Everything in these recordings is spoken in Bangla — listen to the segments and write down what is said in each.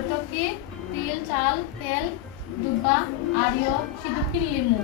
ওইটাকে তিল চাল তেল দুব্বা আরিও সিদুকি লিমু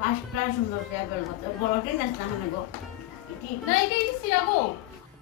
পাঁচ প্রায় সুন্দর করে বেলপাতা বড়টি নেসনা হানে গো। না এটা এটা সিরাবো।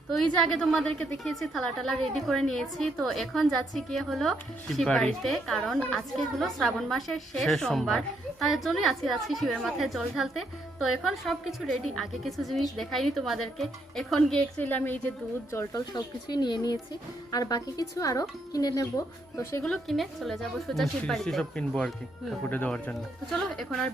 তো এই যে আগে তোমাদেরকে দেখিয়েছি থালা টালা রেডি করে নিয়েছি। তো এখন যাচ্ছি গিয়ে হলো শিববাড়িতে কারণ আজকে হলো শ্রাবণ মাসের শেষ সোমবার। তার জন্যই আজকে যাচ্ছি শিবের মাথায় জল ঢালতে। তো এখন সব কিছু রেডি আগে কিছু জিনিস দেখাইনি তোমাদেরকে। এখন গিয়ে অ্যাকচুয়ালি আমি এই যে দুধ জল টল সব কিছুই নিয়ে নিয়েছি। আর বাকি কিছু আরও কিনে নেব। তো সেগুলো কিনে চলে যাব সোজা শিববাড়িতে সব কিনবো আর কি ঠাকুরে দেওয়ার জন্য। তো চলো এখন আর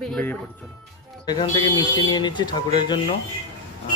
বেরিয়ে পড়ি। চলো। এখান থেকে মিষ্টি নিয়ে নিচ্ছি ঠাকুরের জন্য।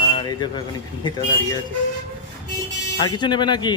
আর এই দেখো এখন এখানে দাঁড়িয়ে আছে। আর কিছু নেবে নাকি?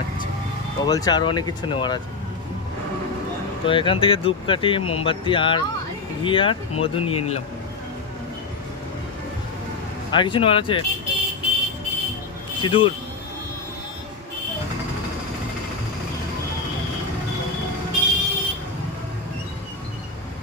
আচ্ছা ও বলছে আরও অনেক কিছু নেওয়ার আছে। তো এখান থেকে ধূপকাঠি, মোমবাতি আর ঘি আর মধু নিয়ে নিলাম। আর কিছু নেওয়ার আছে? সিঁদুর।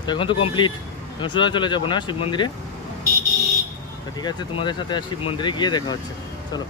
তো এখন তো কমপ্লিট এখন সোজা চলে যাব না শিব মন্দিরে? ঠিক আছে, তোমাদের সাথে আর শিব মন্দিরে গিয়ে দেখা হচ্ছে। চলো।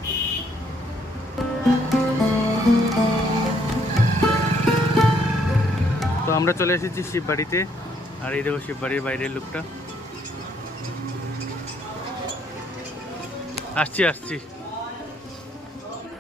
তো আমরা চলে এসেছি শিব বাড়িতে। আর এই দেখো শিব বাড়ির বাইরের লুকটা। আসছি আসছি।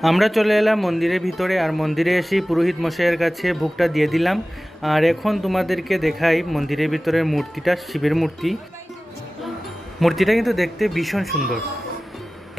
আমরা চলে এলাম মন্দিরের ভিতরে, আর মন্দিরে এসে পুরোহিত মশাইয়ের কাছে ভোগটা দিয়ে দিলাম। আর এখন তোমাদেরকে দেখাই মন্দিরের ভিতরের মূর্তিটা, শিবের মূর্তি। মূর্তিটা কিন্তু দেখতে ভীষণ সুন্দর।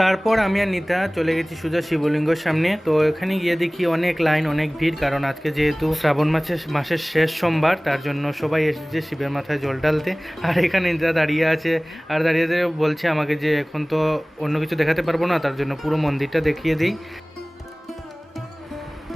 তারপর আমি আর নিতা চলে গেছি সোজা শিবলিঙ্গর সামনে। তো এখানে গিয়ে দেখি অনেক লাইন, অনেক ভিড়, কারণ আজকে যেহেতু শ্রাবণ মাসের মাসের শেষ সোমবার, তার জন্য সবাই এসেছে শিবের মাথায় জল ঢালতে। আর এখানে নিতা দাঁড়িয়ে আছে, আর দাঁড়িয়ে বলছে আমাকে যে এখন তো অন্য কিছু দেখাতে পারব না, তার জন্য পুরো মন্দিরটা দেখিয়ে দিই।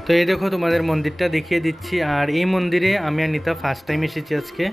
তো এই দেখো তোমাদের মন্দিরটা দেখিয়ে দিচ্ছি। আর এই মন্দিরে আমি আর নিতা ফার্স্ট টাইম এসেছি আজকে।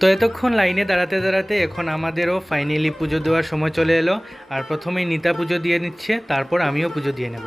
তো এতক্ষণ লাইনে দাঁড়াতে দাঁড়াতে এখন আমাদেরও ফাইনালি পুজো দেওয়ার সময় চলে এলো। আর প্রথমেই নিতা পুজো দিয়ে নিচ্ছে, তারপর আমিও পুজো দিয়ে নেব।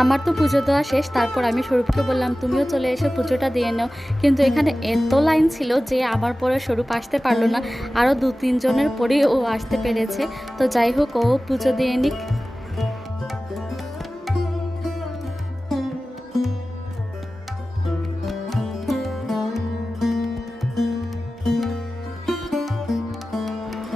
আমার তো পুজো দেওয়া শেষ, তারপর আমি স্বরূপকে বললাম, তুমিও চলে এসো, পুজোটা দিয়ে নাও। কিন্তু এখানে এত লাইন ছিল যে আমার পরে স্বরূপ আসতে পারল না। আরও দু তিনজনের পরেই ও আসতে পেরেছে। তো যাই হোক, ও পুজো দিয়ে নিক।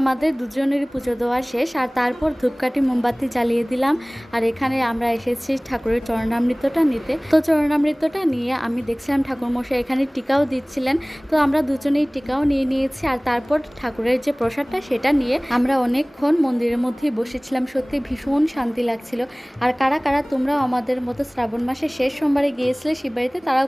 আমাদের দুজনেরই পুজো দেওয়া শেষ, আর তারপর ধূপকাঠি, মোমবাতি জ্বালিয়ে দিলাম। আর এখানে আমরা এসেছি ঠাকুরের চরণামৃতটা নিতে। তো চরণামৃতটা নিয়ে আমি দেখছিলাম ঠাকুরমশাই এখানে টিকাও দিচ্ছিলেন। তো আমরা দুজনেই টিকাও নিয়ে নিয়েছি, আর তারপর ঠাকুরের যে প্রসাদটা সেটা নিয়ে আমরা অনেকক্ষণ মন্দিরের মধ্যেই বসেছিলাম। সত্যি ভীষণ শান্তি লাগছিল। আর কারা কারা তোমরাও আমাদের মতো শ্রাবণ মাসে শেষ সোমবারে গিয়েছিলে শিববাড়িতে তারাও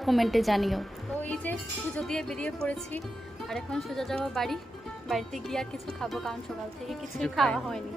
কমেন্টে জানিও। তো এই যে পুজো দিয়ে বেরিয়ে পড়েছি, আর এখন সোজা যাওয়া বাড়ি। বাড়িতে গিয়ে আর কিছু খাব কারণ সকাল থেকে কিছু খাওয়া হয়নি।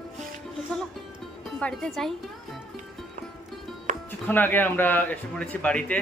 তো চলো বাড়িতে যাই। কিছুক্ষণ আগে আমরা এসে পড়েছি বাড়িতে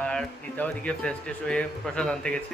আর নিতাও দিকে ফ্রেশ ট্রেশ হয়ে প্রসাদ আনতে গেছে।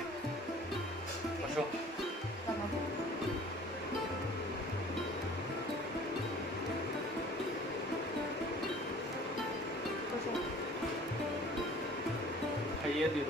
বসো। খাইয়ে দিও।